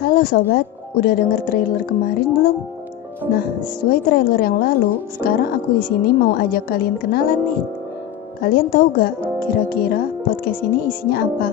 Halo sobat, udah denger trailer kemarin belum? Nah, sesuai trailer yang lalu, sekarang aku di sini mau ajak kalian kenalan nih. Kalian tahu gak kira-kira podcast ini isinya apa?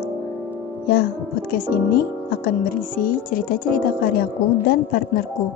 Ya, podcast ini akan berisi cerita-cerita karyaku dan partnerku.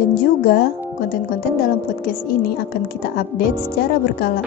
Dan juga konten-konten dalam podcast ini akan kita update secara berkala.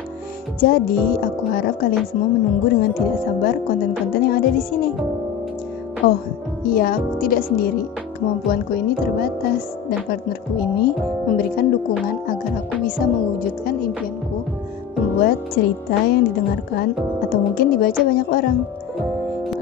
Jadi, aku harap kalian semua menunggu dengan tidak sabar konten-konten yang ada di sini. Oh, iya, aku tidak sendiri. Kemampuanku ini terbatas dan partnerku ini memberikan dukungan agar aku bisa mewujudkan impianku membuat cerita yang didengarkan atau mungkin dibaca banyak orang.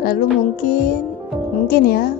Lalu mungkin mungkin ya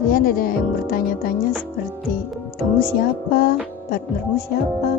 kalian ada yang bertanya-tanya seperti kamu siapa? Partnermu siapa?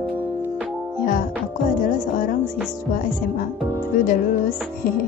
Ya, aku adalah seorang siswa SMA, tapi udah lulus.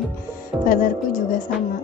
Partnerku juga sama.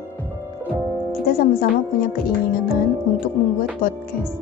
Kita sama-sama punya keinginan untuk membuat podcast.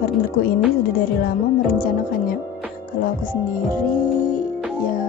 Partnerku ini sudah dari lama merencanakannya. Kalau aku sendiri ya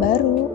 baru.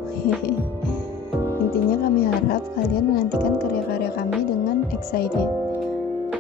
Intinya kami harap kalian menantikan karya-karya kami dengan excited.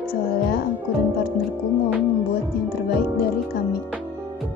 Soalnya aku dan partnerku mau membuat yang terbaik dari kami.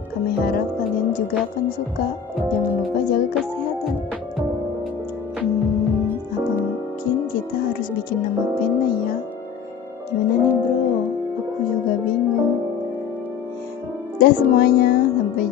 Kami harap kalian juga akan suka. Jangan lupa jaga kesehatan. Kita harus bikin nama pena ya? Gimana nih bro? Aku juga bingung. Dah semuanya, sampai.